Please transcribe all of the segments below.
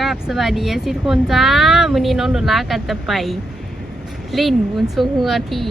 กับสวัสดีเอซิทุกคนจ้าวันนี้น้องโดนลากันจะไปลิ่นบุญสูงเฮือที่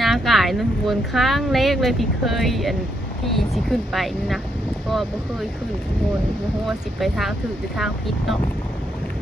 นากายนะบนข้างเล็กเลยที่เคยอันที่สิขึ้นไปนี่นะก็บ่เคยขึ้นบนบ่ฮู้ว่าสิไปทางถือหรือทางผิดเนาะ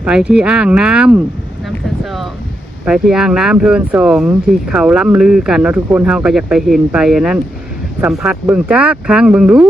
ไปที่อ่างน้ำน้ำเทินซองไปที่อ่างน้ำเทินสองที่เขาล่ำลือกันเนาะทุกคนเฮาก็อยากไปเห็นไปอันนั้น สัมผัสเบิ่งจักครั้งเบิ่งดู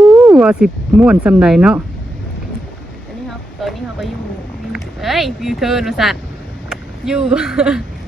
ว่าสิม่วนสำใดเนาะ อันนี้ครับตอนนี้เขาก็อยู่ อยู่เอ้ยวิวเทิร์นบริษัทอยู่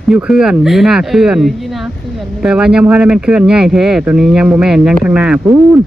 อยู่เคลื่อนอยู่หน้าเคลื่อน อยู่หน้าเคลื่อนแต่ว่ายังบ่ทันได้เป็นเคลื่อนใหญ่แท้ตัวนี้ยังบ่แม่นยังทางหน้าพูน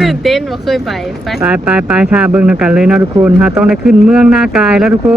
ตื่นเต้นว่าเคยไปไปไปไปไปท่าเบิ่งนำกันเลยเนาะทุกคนเฮาต้องได้ขึ้นเมืองหน้ากายแล้วทุกค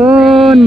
น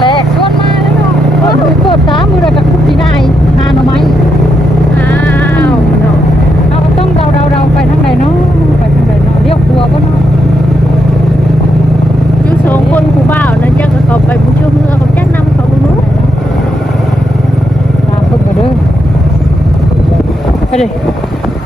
แรกชวนมาแล้วเนาะเออมือตรวจตามือระกับคุกที่ได้หาหน่อไม้อ้าวพี่น้องเราต้องเดาเดาเดาไปทางใดเนาะไปทางใดเนาะเลี้ยวครัวบ่เนาะอยู่สองคนผู้บ่าวนะจักก็เขาไปบุญช่วยเมื่อเขาจักนำเขาบุญนู้ตามเพิ่นก็เด้อไปเลย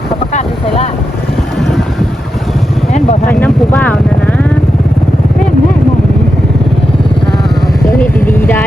เขาประกาศอยู่ไสล่ะแม่นบ่ไปทางน้ำผู้บ่าวนะนะ แม่นแน่มองนี้ อ้าวเดี๋ยวเฮ็ดดีๆได้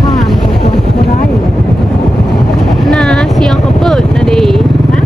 ข้ามก็ควรบ่ได้นะเสียงเขาเปิดนะดีฮะ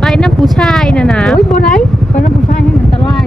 ไปน้ำผู้ชายนะนะโอ้ยบ่ได้ไปนำผู้ชายให้มันอันตราย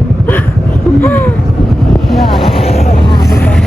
อย่าเปิดหาไปก่อน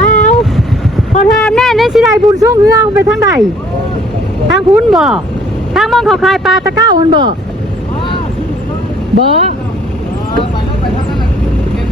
อ้าวขอถามแน่ในสิได้บุญส่งเฮืองไปทางใดทางพุ้นบ่ทางมองเขาคายปลาตะเก้ามันบ่บ่โ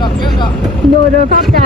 ดยโดยภาพใจ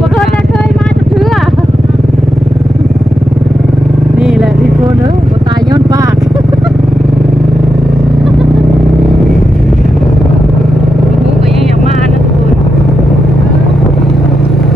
บ่เคยจะเคยมาจะเทื่อ นี่แหละที่คนเออบ่ตายย้อนปากมูก็ยังอยากมานะทุกคน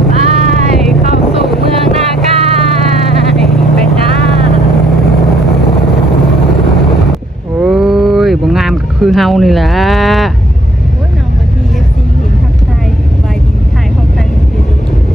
ไปเข้าสู่เมืองนากายไปจ้าโอ้ยบ่งามก็คือเฮานี่แหละ โอ้ยน้องมาทีเอฟซีเห็นทักทายบายดีถ่ายของใครของพี่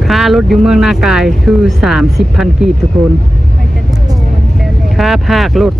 ค่าร ถอยู่เมืองนากายคือ30,000กีบทุกคนไปกันทุกคนแล้วแหละค่าภาครถ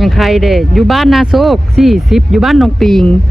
ยังใครเด้อยู่บ้านนาโซก40อยู่บ้านหนองปิง50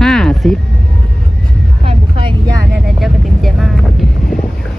ใครบุคคลนิยาเนี่ยนะเจ้าก็เต็มใจมาก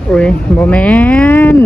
โอ้ยบ่แม่น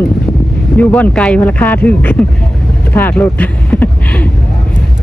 อยู่บ่อนไกลพนราคาถึกภาครถ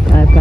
ไปไป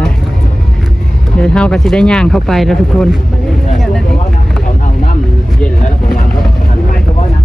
เดี๋ยวเฮาก็สิได้ย่างเข้าไปแล้วทุกคน อย่างนั้นดิ เอาเอาน้ำเย็นแล้วผมวางครับทันไม่ก็ว่านะ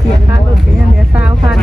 เสียค่ารถเป็นอย่างเดียวสาวพัน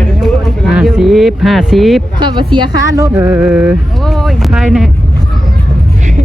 บห้าสิบขับมาเสียค่ารถเออโอ้ยภายใน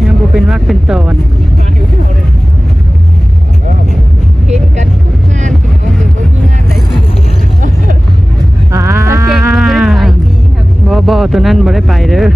ยังบ่เป็นวักเป็นตอนเห็นกันทุกงานถึงวันถึงวันมีงานใดที่อ่าถ้าเก่งก็ไม่ได้ไปดีครับบ่บ่ตัวนั้นบ่ได้ไปเด้อ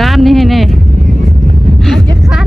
ด้านนี่ให้แน่มันจะคัน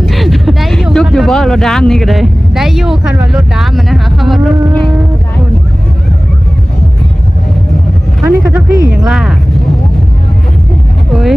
ได้อยู่จุกอยู่บ่รถด้านนี่ก็ได้ ได้อยู่คันว่ารถดามันนะคะคำว่ารถใหญ่ได้อันนี้เขาเจ้าพี่อย่างล่ะโอ้ย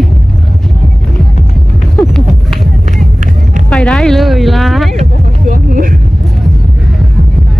ไปได้เลยล่ะได้หรือเปล่าชัวร์มือ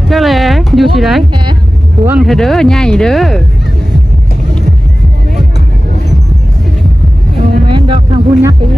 เจ้าแหละอยู่สิได้แค่หวงเธอเด้อใหญ่เด้อโอ้ ม่น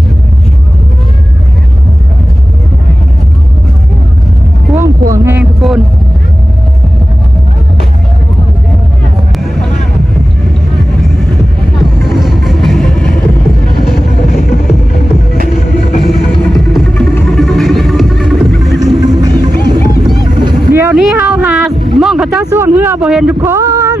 เจ้าส่วงเหือบ่เห็นทุกคน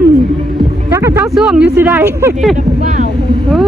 จักเขาเจ้าส่วงอยู่สิใดโอ้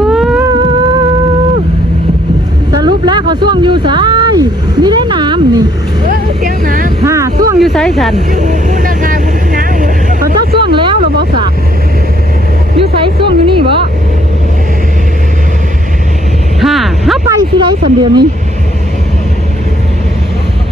สรุปแล้วเขาส่วงอยู่ไสายนี่ได้น้ำนี่เออเสียงน้หาส่วงอยู่ไสสันำอยู่คุณราคาคุณน้ำเขาเจ้าส่วงแล้วเหรอบ่สะอยู่ไสส่วงอยู่นี่บ่หาหาไปสิไรสันเดียวนี้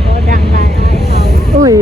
โอ้ดังหลายอายเขาโอ้ย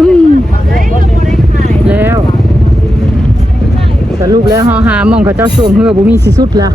อืม ได้ก็บ่ได้ขาย แล้ว สรุป แล้วเฮาหามองเขาเจ้าส่วงเหือบ่มีสิสุดแล้ว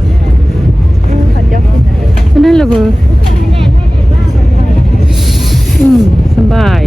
อือขัดยอกที่ไหนอันนั่นละเบออืมสำบาย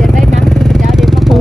จะได้น้ำคุณเจ้าเดี๋ยวมาโคโอ้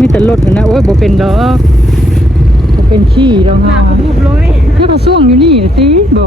มีแต่รถนะโอ้ยบ่เป็นดอกบ่เป็นขี้ดอกหน้าเฮาก็บุบเลยแล้วก็ส่วงอยู่นี่น่ะติบ่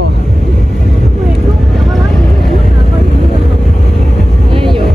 ได้อยู่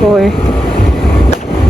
โอ้ย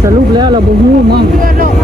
สรุปแล้วเราบ่ฮู้มั่ง เพื่อโลก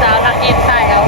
สาวนักเอ็นไทยเอา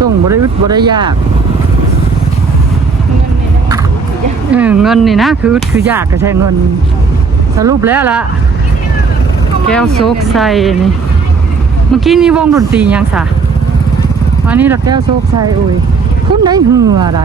ส่ง บ่ได้อึดบ่ได้ยากเงินเนี่ยนะเออเงินนี่นะคืออึดคือยากก็ใช่เงิน สรุปแล้วล่ะแก้วโซกใส่นี่เมื่อกี้นี่วงดนตรียังสะอันนี้ละแก้วโซกใส่โอ้ยคุณได้เหืออะไร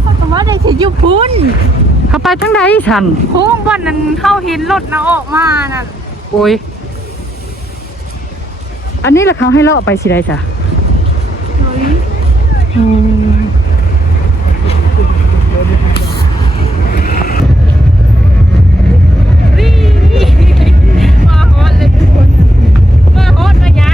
เขาสมมติได้สิอยู่พุ่นเข้าไปทั้งใดฉันโค้งบอนนั้นเข้าเห็นรถนะออกมานั่นโอ้ยอันนี้ละเขาให้เลาะไปสิได้จ้ะ ห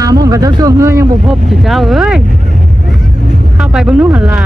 าโมงกับเจ้าช่วงเงือยังบุพบจิเจ้าเอ้ย เข้าไปบิ่งนู้นหันลา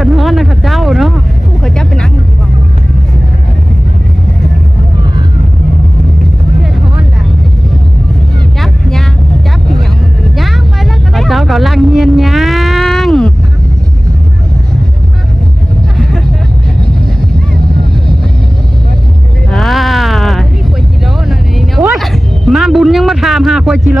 กิโล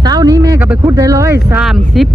เช้านี้แม่ก็ไปคุดได้ร้อยสามสิบ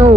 ตู้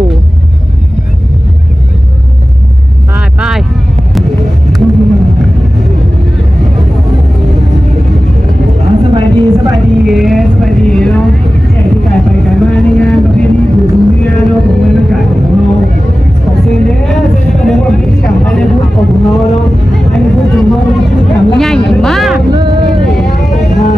ไปไป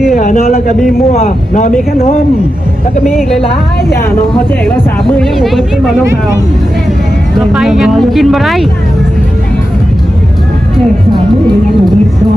ชื่อนอนแล้วก็มีมั่วนอนมีขนม แล้วก็มีอีกหลายๆอย่างน้องเขาแจกแล้สามมือยังหมูเบิ้ลขึ้นมาน้องเขาต่อไปยังกินบ่ไรแจกสามมือยังหมูเบิ้ลก็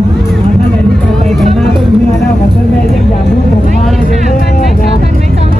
ท่านใดที่ไปไปหน้าต้นเมื่อนแล้วกับต้นแม่เยี่ยมยามลูกผมมาเลยเด้อนะ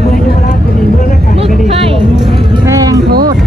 เมื่อยุราชก็ดีเมื่อนักการก็ดีแพงโคตร